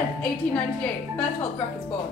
10th, 1898, Bertolt Brecht is born.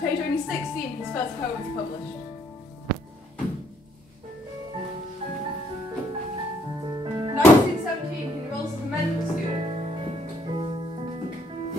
Page only 16, his first poem is published.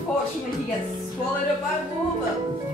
Fortunately, he gets swallowed up by a war,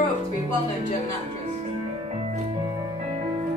grow up to be a well-known German actress.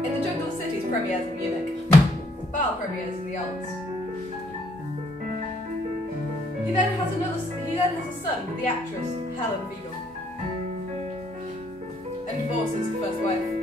In the Jungle Cities premieres in Munich. Baal premieres in the Alps. Then has a son with the actress Helen Weigel, and divorces the first wife.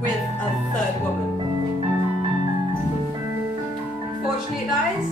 With a third woman. Fortunately, it dies.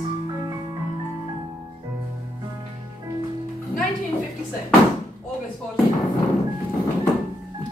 1956, August 14th.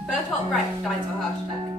Bertolt Brecht dies of a heart attack.